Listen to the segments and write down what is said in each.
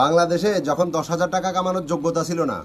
বাংলাদেশে যখন দশ হাজার টাকা কামানোর যোগ্যতা ছিল না,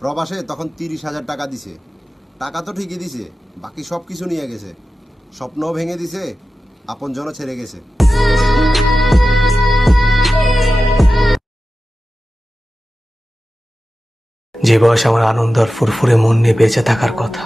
প্রবাসে তখন তিরিশ হাজার টাকা দিছে। টাকা তো ঠিকই দিছে, বাকি সব কিছু নিয়ে গেছে। স্বপ্নও ভেঙে দিছে, আপনজনও ছেড়ে গেছে। যে বয়স আমার আনন্দ আর ফুরফুরে মন নিয়ে বেঁচে থাকার কথা,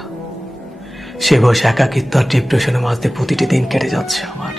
সে বয়স একাকিত্ব আর ডিপ্রেশনের মাঝে প্রতিটি দিন কেটে যাচ্ছে আমার।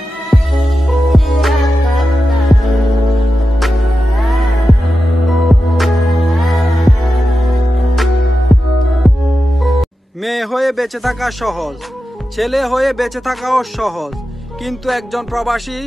মেয়ে হয়ে বেঁচে থাকা সহজ, ছেলে হয়ে বেঁচে থাকাও সহজ, কিন্তু একজন প্রবাসী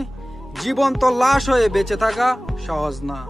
জীবন্ত লাশ হয়ে বেঁচে থাকা সহজ না।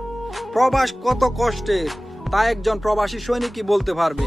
প্রবাস কত কষ্টের তা একজন প্রবাসী সৈনিকই বলতে পারবে।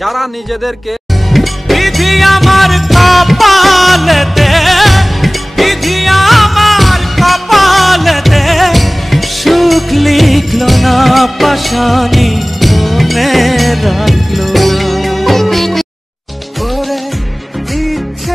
যারা নিজেদেরকে আমার আমার কপালেতে লিখলো না পাশানি মনে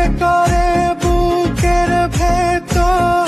করে বুকের ভেতর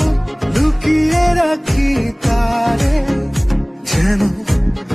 লুকিয়ে রাখি তারে। যেন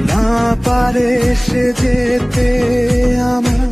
না পারে সে যেতে আমার।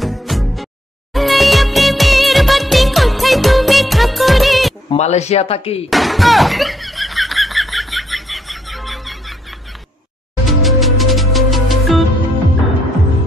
মালয়েশিয়া থাকি।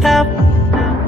tap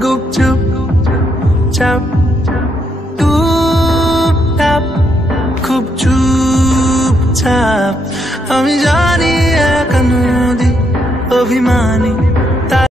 গুপ চুপ চুপ চাপ আমি জানি একা নদী অভিমানী